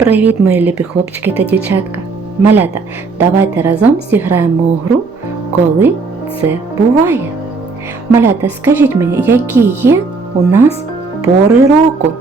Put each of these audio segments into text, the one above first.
Привіт, мої любі хлопчики та дівчатка. Малята, давайте разом зіграємо у гру, коли це буває. Малята, скажіть мені, які є у нас пори року?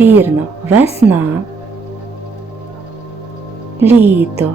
Вірно, весна, літо,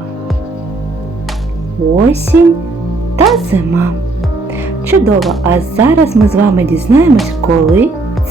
осінь та зима. Чудово! А зараз ми з вами дізнаємось, коли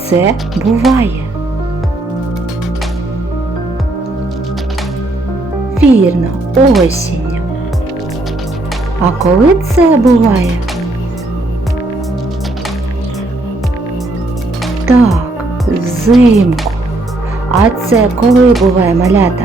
це буває. Вірно, осінню. А коли це буває? Так, взимку. А це коли буває малята?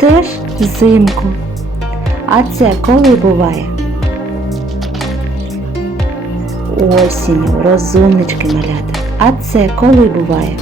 Теж взимку. А це коли буває? Осінню, розумнички малята. А це коли буває?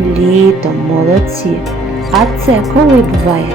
Літом, молодці. А це коли буває?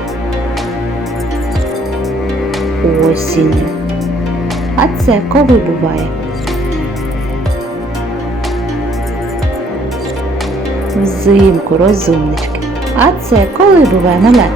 Осінню. А це коли буває? Взимку, розумнички. А це коли буває малята?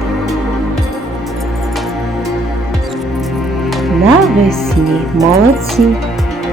Навесні, молодці.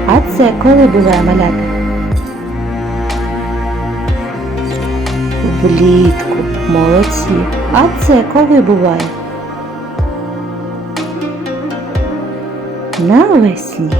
А це коли буває малята? Влітку, молодці. А це коли буває? Навесні.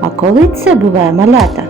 А коли це буває малята?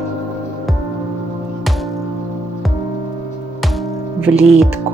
Влітку.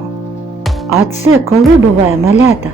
А це коли буває малята?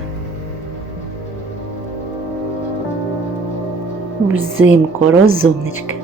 Взимку, розумнички.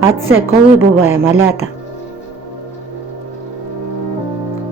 А це коли буває малята?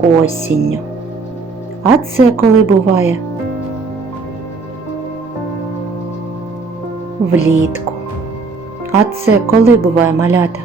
Осінню. А це коли буває? Влітку. А це коли буває малята?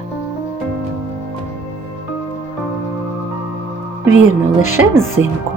Вірно, лише взимку.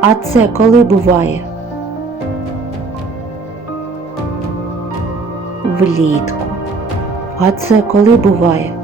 А це коли буває? Влітку. А це коли буває?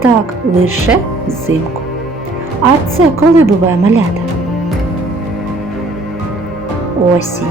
Так, лише взимку. А це коли буває малята? Осінню.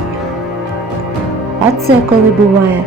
А це коли буває?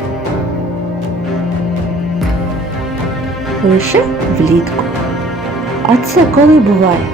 Лише влітку. А це коли буває?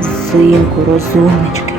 Взимку, розумнички.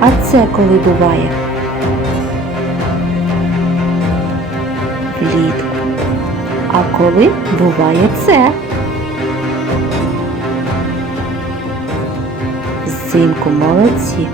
А це коли буває? Влітку. А коли буває це? Взимку молодці.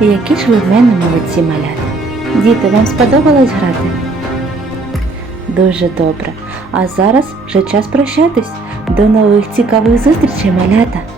Які ж ви в мене молодці малята. Діти, вам сподобалось грати? Дуже добре. А зараз вже час прощатись. До нових цікавих зустрічей, малята!